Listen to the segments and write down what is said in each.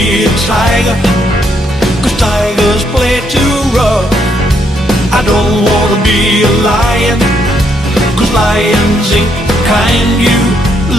be a tiger, cause tigers play too rough. I don't wanna be a lion, cause lions ain't the kind you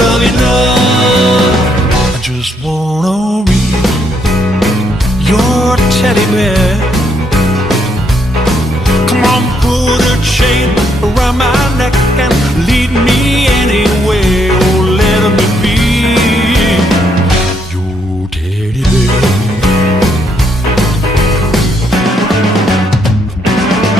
love enough. I just wanna be your teddy bear.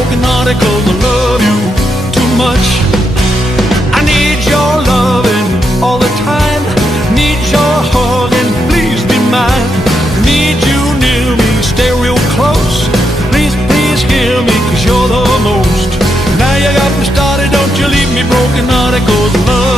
Broken hearted, cause I love you too much. I need your loving all the time. Need your hugging, please be mine. Need you near me, stay real close. Please, please hear me, cause you're the most. Now you got me started, don't you leave me broken hearted, cause I love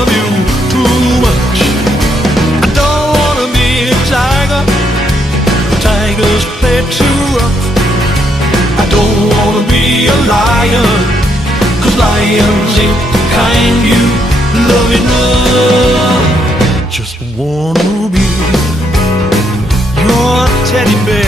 be a lion, cause lions ain't the kind you love enough. Just wanna be your teddy bear.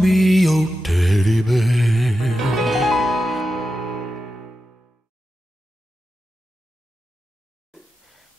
Be your teddy bear.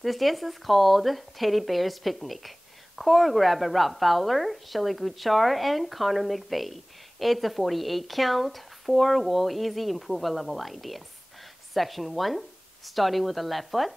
This dance is called Teddy Bear's Picnic. Choreographed by Rob Fowler, Shelly Guichard, and Conor McVeigh. It's a 48 count, 4 wall easy improver level line dance. Section 1, starting with the left foot.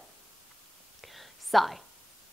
Side,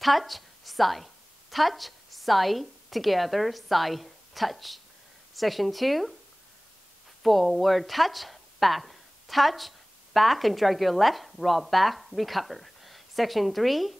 touch, side, touch, side, together, side, touch. Section 2, forward touch, back, touch, back and drag your left, roll back, recover. Section 3,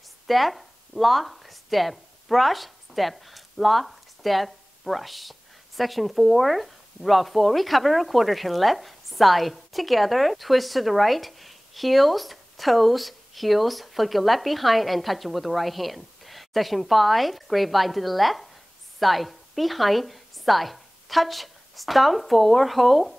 step, lock, step, brush, step, lock, step, brush. Section 4, rock forward, recover, quarter turn left, side, together, twist to the right, heels, toes, heels, flick your left behind and touch it with the right hand. Section 5, grapevine to the left, side, behind, side, touch, stomp, forward, hold,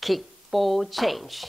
kick, ball, change.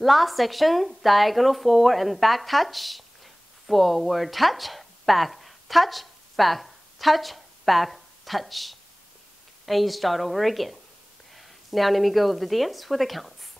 Last section, diagonal forward and back touch, forward touch, back touch, back touch, back touch. And you start over again. Now let me go with the dance with the counts.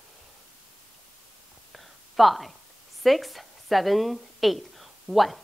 Five, six, seven, eight. One,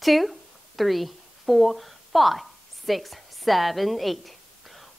two, three, four, five, six, seven, eight.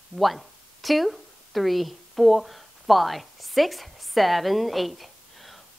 One, two, three, four, five, six, seven, eight.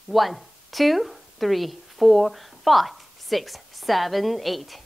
One, two, three, four, five, six, seven, eight.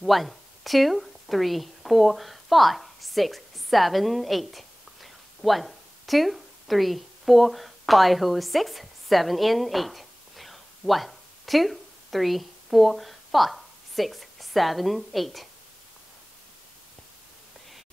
One, two, three, four, five, six, seven, eight. One, two, three, four, five, hold six, seven, and eight. One, two, three, four, five, six, seven, eight.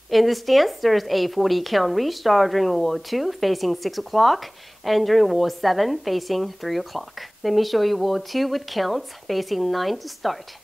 In this dance, there's a 40 count restart during wall 2 facing 6 o'clock and during wall 7 facing 3 o'clock. Let me show you wall 2 with counts facing 9 to start.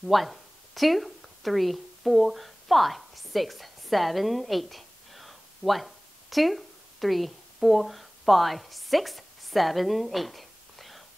1, 2, 3, 4, 5, 6, 7, 8. 1, 2, 3, 4, 5, 6, 7, 8.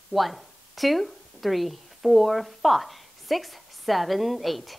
1, 2, 3, 4, 5, 6, 7, 8.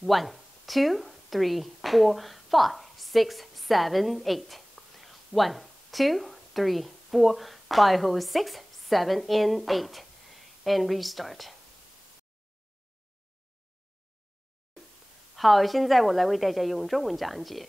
1, 2, three, four, five, six, seven, eight. One, two, three, four, five, hold six, seven, and eight. And restart. 好，现在我来为大家用中文讲解。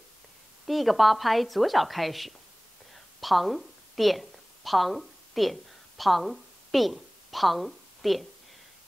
第一个八拍，左脚开始，旁点旁点旁并旁点。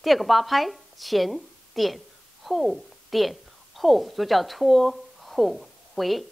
第二个八拍，前点后点后，左脚拖后回。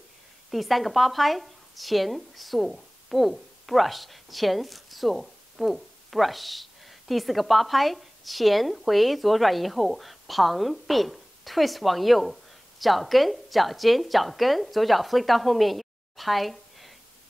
第三个八拍，前锁步 brush 前锁步 brush。第四个八拍，前回左转以后旁并 twist 往右，脚跟脚尖脚跟，左脚 flick 到后面拍。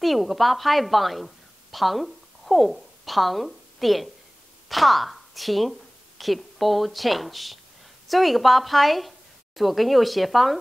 第五个八拍 vine 旁后旁点踏停 keep ball change。最后一个八拍，左跟右斜方，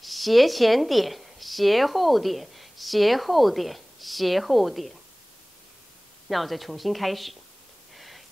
斜前点斜后点斜后点斜后点。那我再重新开始。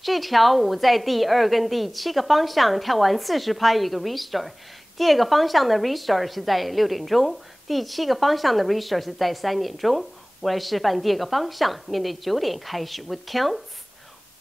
这条舞在第二跟第七个方向跳完四十拍一个 restart，第二个方向的 restart 是在六点钟，第七个方向的 restart 是在三点钟。我来示范第二个方向，面对九点开始，with counts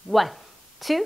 one, two,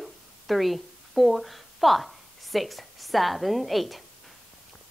three, four, five, six, seven, eight.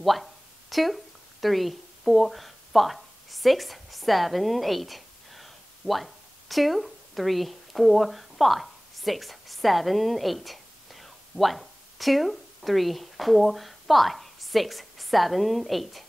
One, two, three, four, five, six, seven, eight. One, two, three, four, five, six, seven, eight. One, two, three, four, five, six, seven, eight.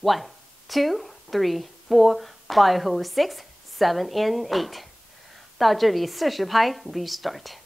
One, two, three, four, five, six, seven, and eight. 到这里四十拍，restart。